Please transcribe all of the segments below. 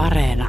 Areena.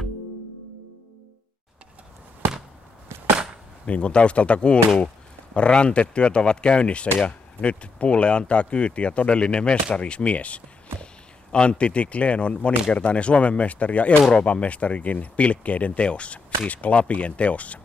Niin kuin taustalta kuuluu, rantetyöt ovat käynnissä ja nyt puulle antaa kyytiä todellinen mestarismies. Antti Tikleen on moninkertainen Suomen mestari ja Euroopan mestarikin pilkkeiden teossa, siis klapien teossa.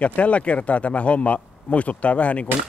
Ja tällä kertaa tämä homma muistuttaa vähän niin kuin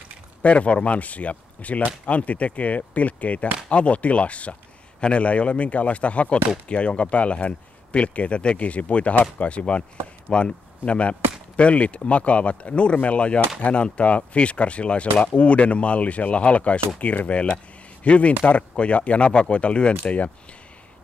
performanssia, sillä Antti tekee pilkkeitä avotilassa. Hänellä ei ole minkäänlaista hakotukkia, jonka päällä hän pilkkeitä tekisi, puita hakkaisi, vaan, vaan nämä pöllit makaavat nurmella ja hän antaa fiskarsilaisella uudenmallisella halkaisukirveellä hyvin tarkkoja ja napakoita lyöntejä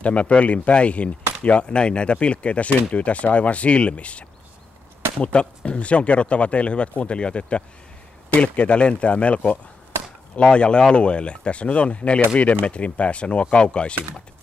tämä pöllin päihin ja näin näitä pilkkeitä syntyy tässä aivan silmissä. Mutta se on kerrottava teille hyvät kuuntelijat, että pilkkeitä lentää melko laajalle alueelle. Tässä nyt on 4-5 metrin päässä nuo kaukaisimmat.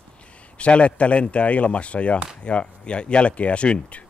Sälettä lentää ilmassa ja, ja, ja jälkeä syntyy.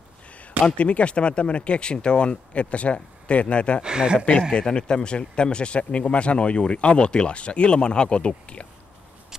Antti, mikä tämä tämmöinen keksintö on, että sä teet näitä, näitä pilkkeitä nyt tämmöisessä, tämmöisessä, niin kuin mä sanoin juuri, avotilassa, ilman hakotukkia?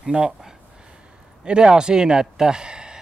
No, idea on siinä, että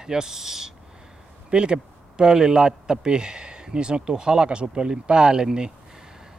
jos pilkepöllin laittapi niin sanottu halkaisupöllin päälle, niin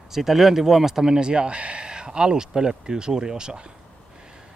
siitä lyöntivoimasta menee siellä alus pölkkyy suuri osa.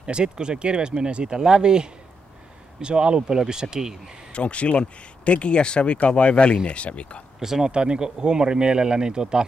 Ja sitten kun se kirves menee siitä lävi, niin se on alupölkyssä kiinni. Onko silloin tekijässä vika vai välineessä vika? Kun sanotaan niin huumorimielellä, niin tota,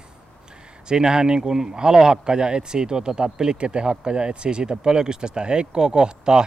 siinähän niin kuin halohakkaja etsii, tuota, tai pilkketehakkaja etsii siitä pölkystä sitä heikkoa kohtaa,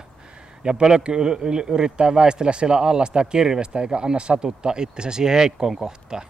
ja pölkky yrittää väistellä siellä alla sitä kirvestä, eikä anna satuttaa itsensä siihen heikkoon kohtaan.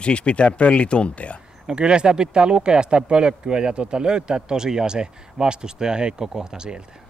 Siis pitää pölli tuntea? No kyllä sitä pitää lukea sitä pölkkyä ja tuota, löytää tosiaan se vastustaja heikko kohta sieltä.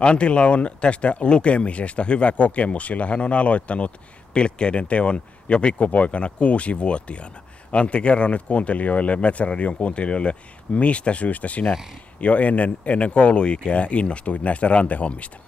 Antilla on tästä lukemisesta hyvä kokemus, sillä hän on aloittanut pilkkeiden teon jo pikkupoikana kuusi-vuotiaana. Antti, kerro nyt kuuntelijoille, Metsäradion kuuntelijoille, mistä syystä sinä jo ennen, ennen kouluikää innostuit näistä rantehommista?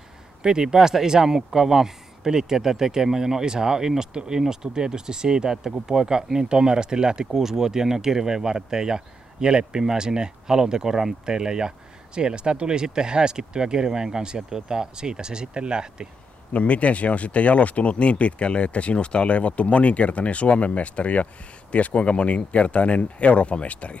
Piti päästä isän mukaan vaan pilikkeitä tekemään. Ja no isä innostui, innostui tietysti siitä, että kun poika niin tomerasti lähti kuusivuotiaana kirveen varteen ja jeleppimään sinne halontekorantteille ja siellä sitä tuli sitten häskittyä kirveen kanssa ja tuota, siitä se sitten lähti. No miten se on sitten jalostunut niin pitkälle, että sinusta on leivottu moninkertainen Suomen mestari ja ties kuinka moninkertainen Euroopan mestari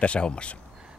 tässä hommassa?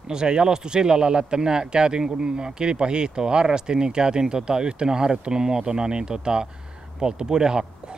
No se jalostui sillä lailla, että minä käytin, kun kilpahiihtoa harrastin, niin käytin tota, yhtenä harjoittelun muotona niin tota, polttopuiden hakku.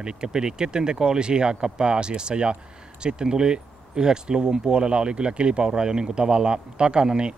Eli pilikkeiden teko oli siihen aikaan pääasiassa ja sitten tuli 90-luvun puolella oli kyllä kilpaura jo niin kuin tavallaan takana, niin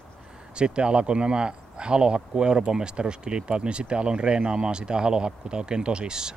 sitten alkoi nämä halohakku Euroopan mestaruuskilpailut, niin sitten aloin reenaamaan sitä halohakkuuta oikein tosissa.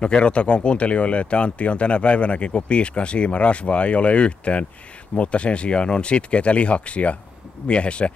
No kerrottakoon kuuntelijoille, että Antti on tänä päivänäkin kuin piiskan siima, rasvaa ei ole yhtään, mutta sen sijaan on sitkeitä lihaksia miehessä.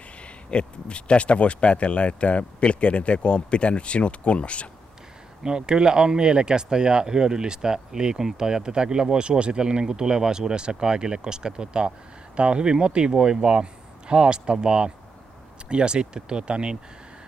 Et tästä voisi päätellä, että pilkkeiden teko on pitänyt sinut kunnossa. No kyllä on mielekästä ja hyödyllistä liikuntaa ja tätä kyllä voi suositella niin kuin tulevaisuudessa kaikille, koska tuota, tämä on hyvin motivoivaa, haastavaa ja sitten tuota, niin,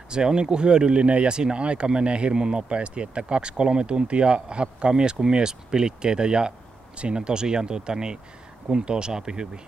se on niin kuin hyödyllinen ja siinä aika menee hirmun nopeasti, että kaksi-kolme tuntia hakkaa mies kuin mies pilikkeitä ja siinä tosiaan tuota, niin, kuntoa saapi hyvin.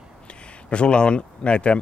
No sulla on näitä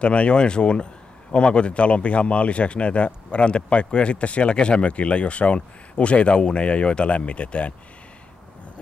tämän Joensuun omakotitalon pihamaan lisäksi näitä rantepaikkoja sitten siellä kesämökillä, jossa on useita uuneja, joita lämmitetään.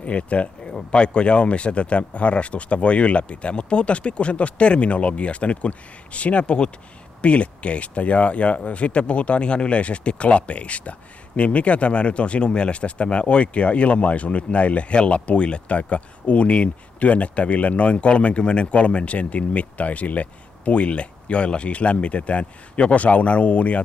Että paikkoja on, missä tätä harrastusta voi ylläpitää. Mutta puhutaan pikkusen tuosta terminologiasta. Nyt kun sinä puhut pilkkeistä ja, ja sitten puhutaan ihan yleisesti klapeista, niin mikä tämä nyt on sinun mielestäsi tämä oikea ilmaisu nyt näille hellapuille tai uuniin työnnettäville noin 33 sentin mittaisille puille, joilla siis lämmitetään joko saunan uunia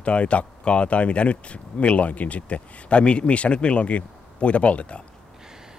tai takkaa tai mitä nyt milloinkin sitten, tai mi, missä nyt milloinkin puita poltetaan?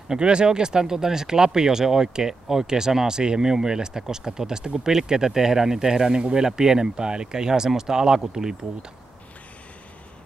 No kyllä se oikeastaan tuota, niin se klapi on se oikea, oikea sana siihen minun mielestä, koska tuota, sitten kun pilkkeitä tehdään, niin tehdään niin kuin vielä pienempää, eli ihan semmoista alakutulipuuta.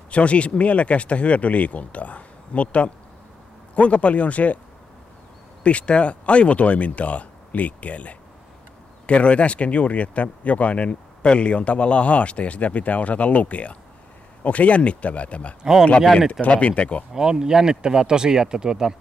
Se on siis mielekästä hyötyliikuntaa, mutta kuinka paljon se pistää aivotoimintaa liikkeelle? Kerroit äsken juuri, että jokainen pölli on tavallaan haaste ja sitä pitää osata lukea. Onko se jännittävää tämä on klapin, jännittävää. klapin teko? On jännittävää tosiaan, että tuota,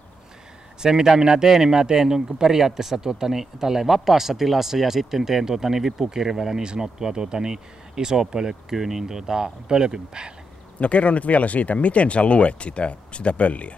se mitä minä teen, niin mä teen niin periaatteessa tuota, niin, vapaassa tilassa ja sitten teen tuota, niin vipukirveellä niin sanottua tuota, niin, iso pölkkyä niin, tuota, pölkyn päälle. No kerro nyt vielä siitä, miten sä luet sitä, sitä pölliä?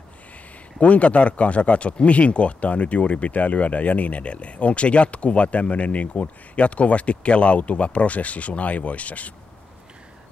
Kuinka tarkkaan sä katsot, mihin kohtaan nyt juuri pitää lyödä ja niin edelleen? Onko se jatkuva tämmöinen niin kuin jatkuvasti kelautuva prosessi sun aivoissasi?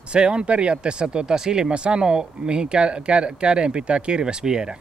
Se on periaatteessa tuota, silmä sanoo, mihin kä- kä- käden pitää kirves viedä.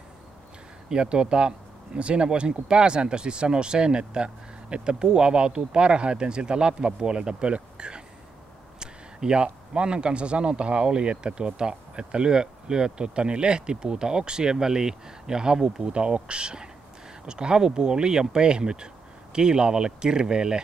Ja tuota, siinä voisi niin pääsääntöisesti sanoa sen, että, että puu avautuu parhaiten siltä latvapuolelta pölkkyä. Ja vanhan kanssa sanontahan oli, että, tuota, että lyö, lyö tuota, niin lehtipuuta oksien väliin ja havupuuta oksaan. Koska havupuu on liian pehmyt kiilaavalle kirveelle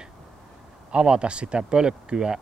avata sitä pölkkyä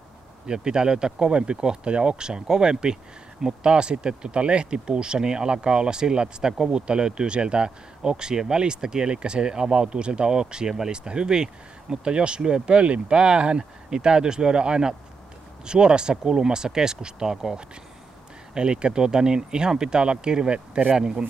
ja pitää löytää kovempi kohta ja oksa on kovempi, mutta taas sitten tuota lehtipuussa niin alkaa olla sillä, että sitä kovuutta löytyy sieltä oksien välistäkin, eli se avautuu sieltä oksien välistä hyvin. Mutta jos lyö pöllin päähän, niin täytyisi lyödä aina suorassa kulmassa keskustaa kohti. Eli tuota, niin ihan pitää olla kirveterä niin kuin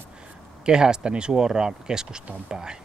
kehästä niin suoraan keskustaan päin.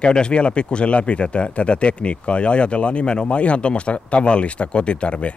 Käydään vielä pikkusen läpi tätä, tätä tekniikkaa ja ajatellaan nimenomaan ihan tuommoista tavallista kotitarve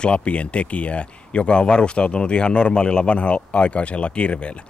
klapien tekijää, joka on varustautunut ihan normaalilla vanha-aikaisella kirveellä.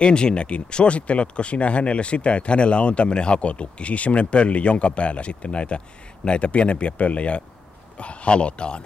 Ensinnäkin, suositteletko sinä hänelle sitä, että hänellä on tämmöinen hakotukki, siis semmoinen pölli, jonka päällä sitten näitä, näitä pienempiä pöllejä halotaan?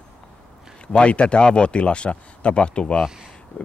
Vai tätä avotilassa tapahtuvaa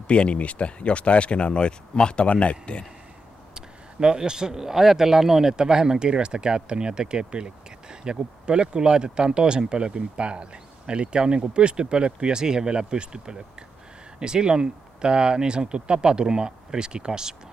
pienimistä, josta äsken annoit mahtavan näytteen? No jos ajatellaan noin, että vähemmän kirvestä käyttäniä tekee pilikkeet. Ja kun pölkky laitetaan toisen pölkyn päälle, eli on niin kuin pystypölkky ja siihen vielä pystypölkky, niin silloin tämä niin sanottu tapaturmariski kasvaa.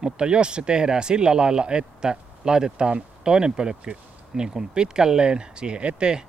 Mutta jos se tehdään sillä lailla, että laitetaan toinen pölkky niin kuin pitkälleen siihen eteen,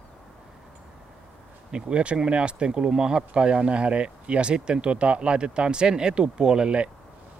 niin kuin 90 asteen kulumaan hakkaajaa nähden, ja sitten tuota, laitetaan sen etupuolelle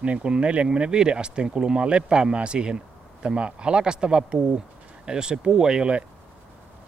niin kuin 45 asteen kulumaan lepäämään siihen tämä halakastava puu, ja jos se puu ei ole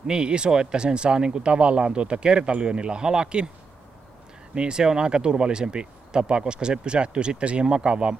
niin iso, että sen saa niin kuin tavallaan tuota kertalyönnillä halaki, niin se on aika turvallisempi tapa, koska se pysähtyy sitten siihen makavaan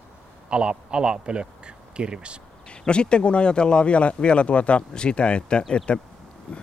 ala, alapölökky kirves. No sitten kun ajatellaan vielä, vielä tuota sitä, että, että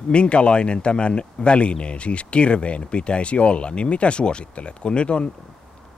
minkälainen tämän välineen, siis kirveen, pitäisi olla, niin mitä suosittelet, kun nyt on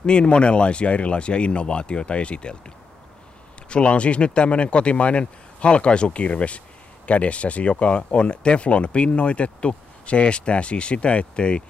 niin monenlaisia erilaisia innovaatioita esitelty? Sulla on siis nyt tämmöinen kotimainen halkaisukirves kädessäsi, joka on teflon pinnoitettu. Se estää siis sitä, ettei,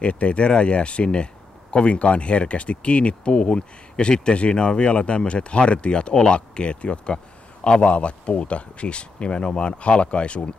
ettei terä jää sinne kovinkaan herkästi kiinni puuhun. Ja sitten siinä on vielä tämmöiset hartiat, olakkeet, jotka avaavat puuta, siis nimenomaan halkaisun,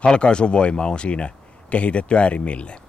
halkaisuvoima on siinä kehitetty äärimmilleen.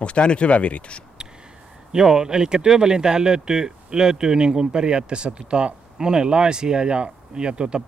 Onko tämä nyt hyvä viritys? Joo, eli työvälin tähän löytyy, löytyy niin kuin periaatteessa tota monenlaisia ja, ja tota,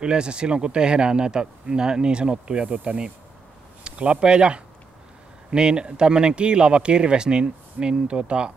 yleensä silloin kun tehdään näitä nää niin sanottuja tota, niin, klapeja, niin tämmöinen kiilaava kirves, niin, niin tuota,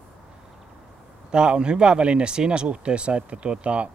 tämä on hyvä väline siinä suhteessa, että tuota,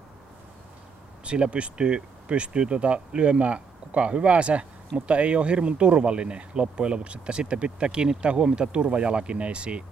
sillä pystyy, pystyy tuota, lyömään kuka hyvänsä, mutta ei ole hirmun turvallinen loppujen lopuksi. Että sitten pitää kiinnittää huomiota turvajalakineisiin,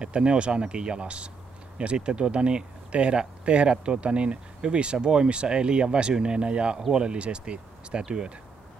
että ne olisi ainakin jalassa. Ja sitten tuota, niin tehdä, tehdä tuota, niin hyvissä voimissa, ei liian väsyneenä ja huolellisesti sitä työtä.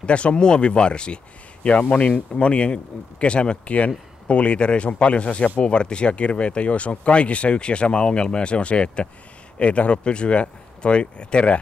Tässä on muovivarsi ja monin, monien kesämökkien puuliitereissä on paljon sellaisia puuvartisia kirveitä, joissa on kaikissa yksi ja sama ongelma ja se on se, että ei tahdo pysyä toi terä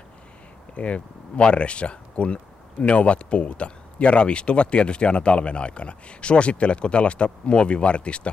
eh, varressa, kun ne ovat puuta ja ravistuvat tietysti aina talven aikana. Suositteletko tällaista muovivartista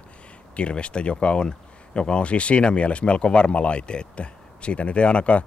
kirvestä, joka on, joka on siis siinä mielessä melko varma laite, että siitä nyt ei ainakaan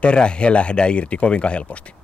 terä helähdä irti kovinkaan helposti?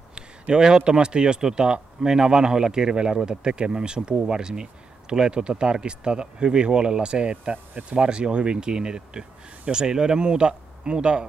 Joo, ehdottomasti jos tuota, meinaa vanhoilla kirveillä ruveta tekemään, missä on puuvarsi, niin tulee tuota tarkistaa hyvin huolella se, että, että varsi on hyvin kiinnitetty. Jos ei löydä muuta, muuta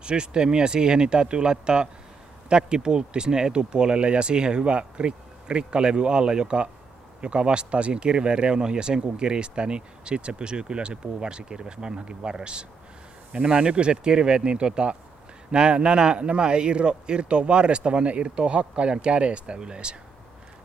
systeemiä siihen, niin täytyy laittaa täkkipultti sinne etupuolelle ja siihen hyvä rik- rikkalevy alle, joka, joka vastaa siihen kirveen reunoihin ja sen kun kiristää, niin sitten se pysyy kyllä se puuvarsikirves vanhakin varressa. Ja nämä nykyiset kirveet, niin tota, nämä, nämä, nämä ei irro, irtoa varresta, vaan ne irtoa hakkaajan kädestä yleensä.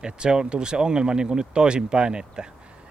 Et se on tullut se ongelma niin kuin nyt toisinpäin, että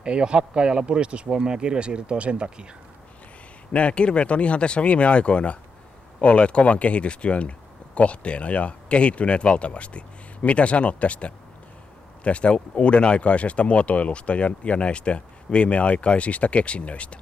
ei ole hakkaajalla puristusvoimaa ja kirves irtoaa sen takia. Nämä kirveet on ihan tässä viime aikoina olleet kovan kehitystyön kohteena ja kehittyneet valtavasti. Mitä sanot tästä, tästä uudenaikaisesta muotoilusta ja, ja näistä viimeaikaisista keksinnöistä?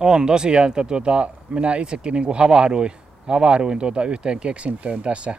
On tosiaan, että tuota, minä itsekin niin kuin havahduin, havahduin tuota yhteen keksintöön tässä,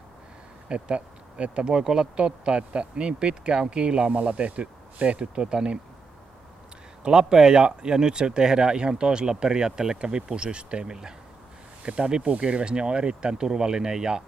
että, että voiko olla totta, että niin pitkään on kiilaamalla tehty, tehty tuota, niin klapeja ja nyt se tehdään ihan toisella periaatteella, eli vipusysteemillä. Tämä vipukirves niin on erittäin turvallinen ja,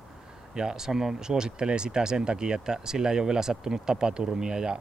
ja sanon, suosittelen sitä sen takia, että sillä ei ole vielä sattunut tapaturmia ja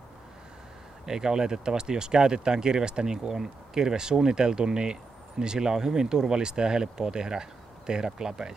eikä oletettavasti, jos käytetään kirvestä niin kuin on kirves suunniteltu, niin, niin sillä on hyvin turvallista ja helppoa tehdä, tehdä klapeja.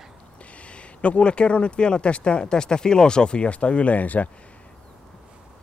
No kuule, kerro nyt vielä tästä, tästä filosofiasta yleensä.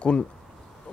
Kun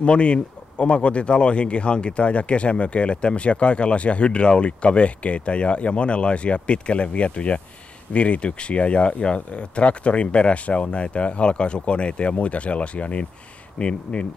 moniin omakotitaloihinkin hankitaan ja kesämökeille tämmöisiä kaikenlaisia hydrauliikkavehkeitä ja, ja monenlaisia pitkälle vietyjä virityksiä ja, ja traktorin perässä on näitä halkaisukoneita ja muita sellaisia, niin, niin, niin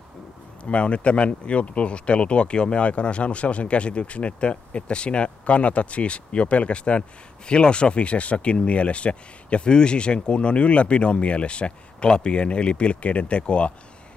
mä oon nyt tämän jututustelutuokiomme aikana saanut sellaisen käsityksen, että, että sinä kannatat siis jo pelkästään filosofisessakin mielessä ja fyysisen kunnon ylläpidon mielessä klapien eli pilkkeiden tekoa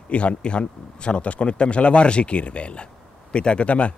ihan, ihan sanotaanko nyt tämmöisellä varsikirveellä. Pitääkö tämä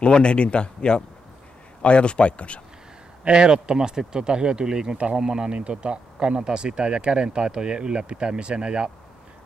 luonnehdinta ja ajatus paikkansa? Ehdottomasti tuota hommana niin tuota, kannattaa sitä ja kädentaitojen ylläpitämisenä ja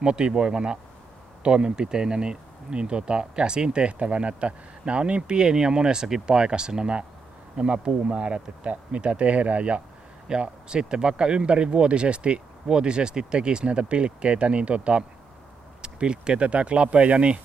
motivoivana toimenpiteinä niin, niin tuota, käsin tehtävänä, että nämä on niin pieniä monessakin paikassa nämä, nämä puumäärät, että mitä tehdään. Ja, ja sitten vaikka ympärivuotisesti vuotisesti tekisi näitä pilkkeitä, niin tuota, pilkkeitä tai klapeja, niin,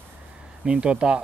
niin tuota,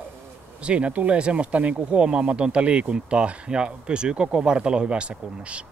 siinä tulee semmoista niin kuin huomaamatonta liikuntaa ja pysyy koko vartalo hyvässä kunnossa.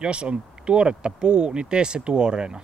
Jos on tuoretta puu, niin tee se tuoreena.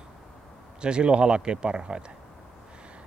Se silloin halkee parhaiten.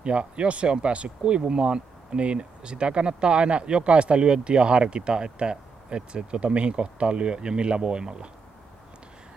Ja jos se on päässyt kuivumaan, niin sitä kannattaa aina jokaista lyöntiä harkita, että, että se, tuota, mihin kohtaan lyö ja millä voimalla.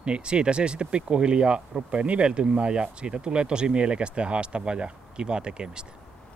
Niin siitä se sitten pikkuhiljaa rupeaa niveltymään ja siitä tulee tosi mielekästä ja haastavaa ja kivaa tekemistä.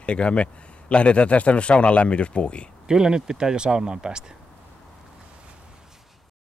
Eiköhän me lähdetään tästä nyt saunan lämmityspuuhiin. Kyllä nyt pitää jo saunaan päästä.